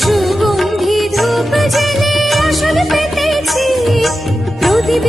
সুগন্ধি ধূপ জেলে আসন পেতেছি। প্রদীপ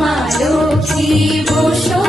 মা লক্ষ্মী বসো।